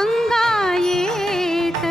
अंगा येत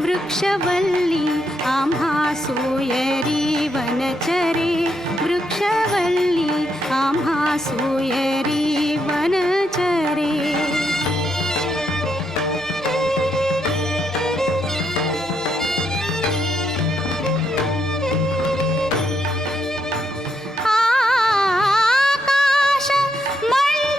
वृक्षवल्ली आम्हा सोयरी वनचरे वृक्षवल्ली सोयरी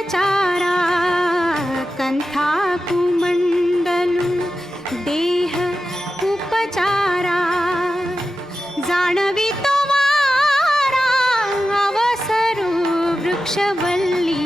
उपचारा कंथा देह उपचारा जाणवी तो वारा अवसरू वृक्षवल्ली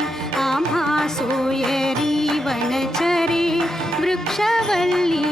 आम्हा सोयरी वनचरे वृक्षवल्ली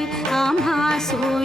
आम्हा सोयरी